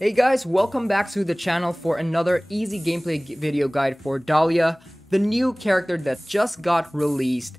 Hey guys, welcome back to the channel for another easy gameplay video guide for Dahlia, the new character that just got released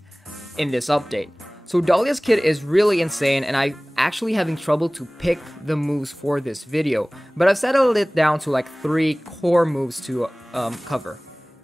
in this update. So Dahlia's kit is really insane and I'm actually having trouble to pick the moves for this video, but I've settled it down to like three core moves to um, cover.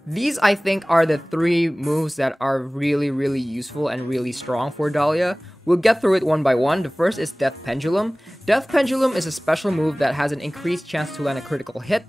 These I think are the three moves that are really really useful and really strong for Dahlia. We'll get through it one by one. The first is Death Pendulum. Death Pendulum is a special move that has an increased chance to land a critical hit.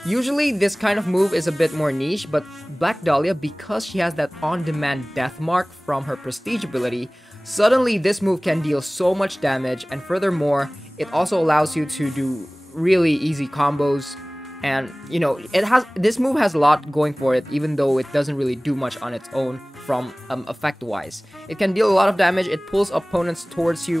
Usually this kind of move is a bit more niche, but Black Dahlia, because she has that on-demand death mark from her prestige ability, suddenly this move can deal so much damage and furthermore, it also allows you to do really easy combos and you know it has this move has a lot going for it even though it doesn't really do much on its own from um, effect wise it can deal a lot of damage it pulls opponents towards you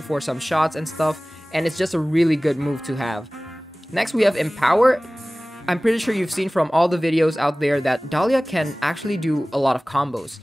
for some shots and stuff and it's just a really good move to have. Next we have empower. I'm pretty sure you've seen from all the videos out there that dahlia can actually do a lot of combos.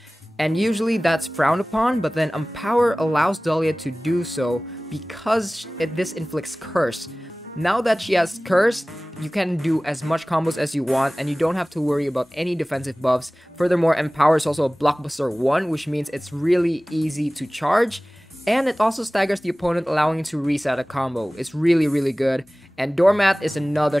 And usually that's frowned upon but then empower allows dahlia to do so because it, this inflicts curse now that she has Curse, you can do as much combos as you want and you don't have to worry about any defensive buffs. Furthermore, Empower is also a blockbuster 1, which means it's really easy to charge. And it also staggers the opponent, allowing you to reset a combo. It's really, really good. And Doormat is another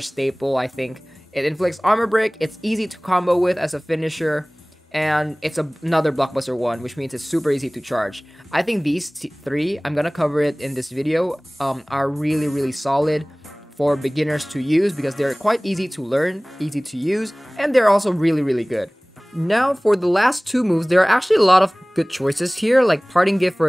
staple, I think. It inflicts armor break, it's easy to combo with as a finisher, and it's a, another blockbuster one, which means it's super easy to charge. I think these three, I'm gonna cover it in this video, um, are really, really solid for beginners to use because they're quite easy to learn, easy to use, and they're also really, really good. Now, for the last two moves, there are actually a lot of good choices here, like Parting Gift, for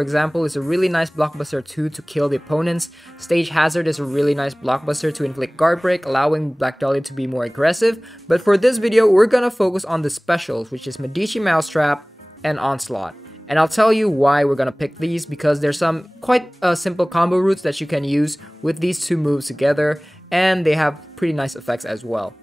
example, is a really nice blockbuster 2 to kill the opponents. Stage Hazard is a really nice blockbuster to inflict guard break, allowing Black Dahlia to be more aggressive. But for this video, we're gonna focus on the specials, which is Medici Mousetrap and Onslaught. And I'll tell you why we're gonna pick these because there's some quite uh, simple combo routes that you can use with these two moves together and they have pretty nice effects as well.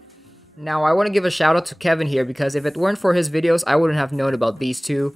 Now I want to give a shout out to Kevin here because if it weren't for his videos I wouldn't have known about these two.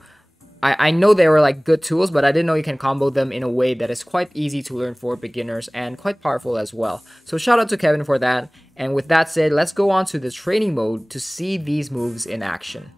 I, I know they were like good tools but I didn't know you can combo them in a way that is quite easy to learn for beginners and quite powerful as well. So shout out to Kevin for that and with that said let's go on to the training mode to see these moves in action.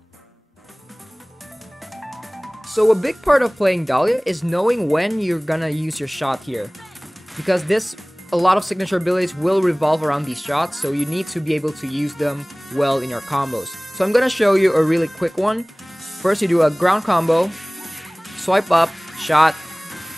So a big part of playing Dahlia is knowing when you're gonna use your shot here. Because this, a lot of signature abilities will revolve around these shots, so you need to be able to use them well in your combos. So I'm gonna show you a really quick one. First you do a ground combo, swipe up, shot,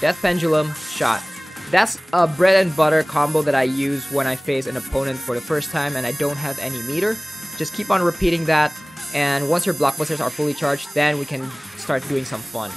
death pendulum, shot. That's a bread and butter combo that I use when I face an opponent for the first time and I don't have any meter. Just keep on repeating that and once your blockbusters are fully charged, then we can start doing some fun.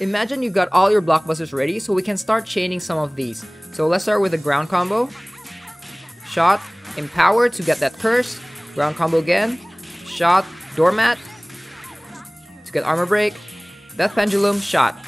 Imagine you've got all your blockbusters ready, so we can start chaining some of these. So let's start with the ground combo. Shot, empower to get that curse. Ground combo again. Shot, doormat to get armor break. Death pendulum, shot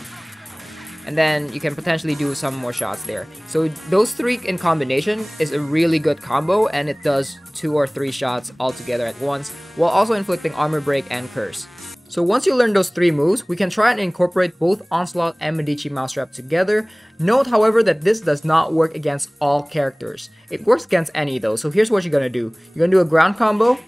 and then you can potentially do some more shots there. So those three in combination is a really good combo and it does two or three shots all together at once while also inflicting armor break and curse. So once you learn those three moves, we can try and incorporate both Onslaught and Medici Mousetrap together. Note however that this does not work against all characters. It works against Annie though, so here's what you're gonna do. You're gonna do a ground combo,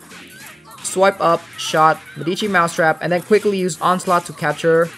swipe up, shot, Medici Mousetrap, and then quickly use Onslaught to capture,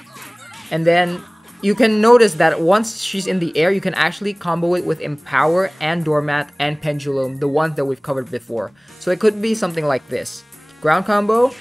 and then you can notice that once she's in the air, you can actually combo it with Empower and Doormat and Pendulum, the ones that we've covered before. So it could be something like this. Ground combo,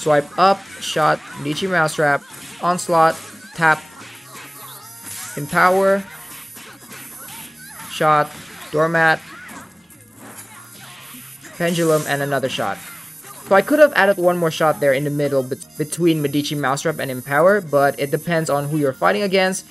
swipe up, shot, Medici Mousetrap, Onslaught, tap, Empower, shot, Doormat, Pendulum, and another shot. So I could have added one more shot there in the middle be between Medici Mousetrap and Empower, but it depends on who you're fighting against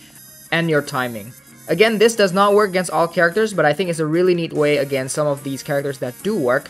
and your timing. Again, this does not work against all characters, but I think it's a really neat way against some of these characters that do work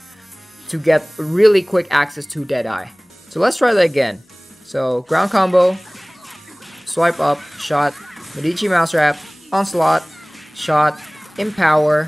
to get really quick access to Deadeye. So let's try that again. So ground combo, swipe up, shot, Medici Mousetrap, Onslaught, shot, Empower,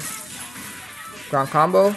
ground combo,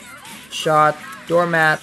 shot, Doormat,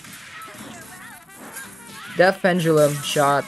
Death Pendulum shot,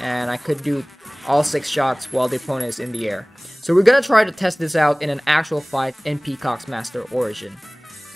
and I could do all 6 shots while the opponent is in the air. So we're gonna try to test this out in an actual fight in Peacock's Master Origin.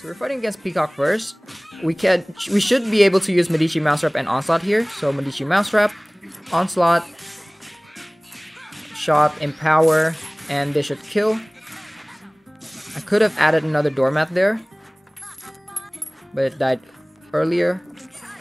So we're fighting against Peacock first. We can we should be able to use Medici Mousetrap and Onslaught here. So Medici Mousetrap, Onslaught, Shot, Empower, and they should kill. I could have added another doormat there, but it died earlier.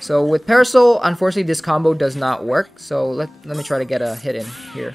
So with Parasol, unfortunately this combo does not work. So let, let me try to get a hit in here.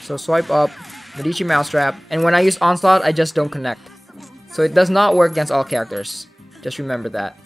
So swipe up, Medici Mousetrap, and when I use Onslaught, I just don't connect. So it does not work against all characters. Just remember that.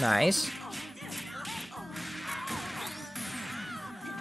Nice.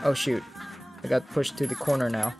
Oh shoot. I got pushed to the corner now.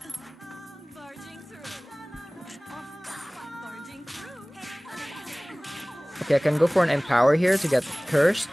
Okay, I can go for an Empower here to get Cursed.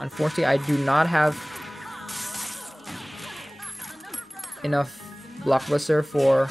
Unfortunately, I do not have enough Blockbuster for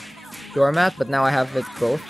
Doormat, but now I have it both.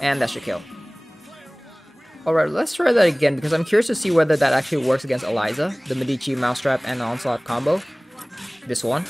And that should kill. Alright, let's try that again because I'm curious to see whether that actually works against Eliza, the Medici Mousetrap and Onslaught combo. This one.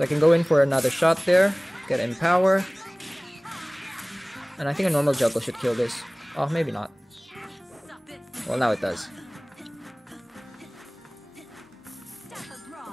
So I can go in for another shot there, get Empower. And I think a normal juggle should kill this. Oh, maybe not. Well, now it does.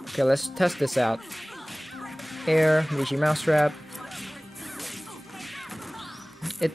Okay, let's test this out. Air, Medici Mousetrap, it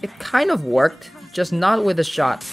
it kind of worked, just not with a shot.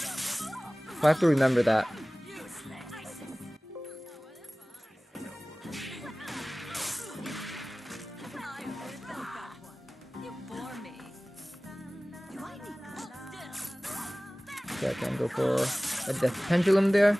I have to remember that. I can go for a death pendulum there.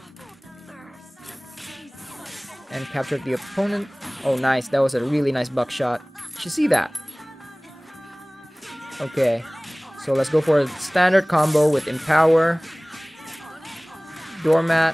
And capture the opponent. Oh, nice. That was a really nice buckshot. Did You see that. Okay, so let's go for a standard combo with Empower, Doormat,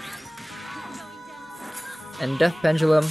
and Death Pendulum.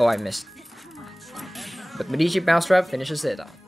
Oh, I missed. But Medici Mousetrap finishes it off.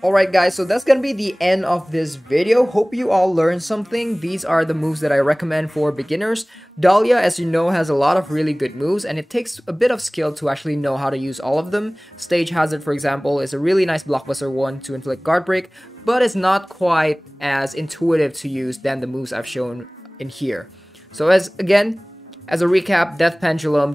Alright guys, so that's gonna be the end of this video. Hope you all learned something. These are the moves that I recommend for beginners. Dahlia, as you know, has a lot of really good moves and it takes a bit of skill to actually know how to use all of them. Stage Hazard, for example, is a really nice blockbuster one to inflict guard break, but it's not quite as intuitive to use than the moves I've shown in here. So as again, as a recap, Death Pendulum,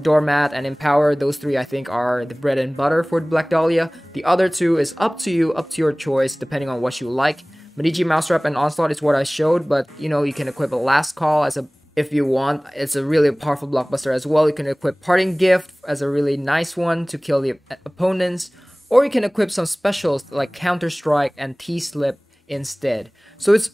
Doormat, and Empower, those three I think are the bread and butter for Black Dahlia. The other two is up to you, up to your choice, depending on what you like. Medici Mousetrap and Onslaught is what I showed, but you know, you can equip a Last Call as a if you want. It's a really powerful blockbuster as well. You can equip Parting Gift as a really nice one to kill the opponents, or you can equip some specials like Counter Strike and T-Slip instead. So it's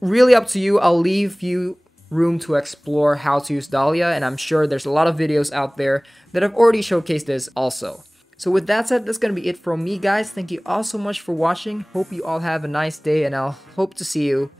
really up to you. I'll leave you room to explore how to use Dahlia, and I'm sure there's a lot of videos out there that have already showcased this also. So with that said, that's going to be it from me guys. Thank you all so much for watching. Hope you all have a nice day, and I'll hope to see you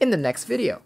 in the next video.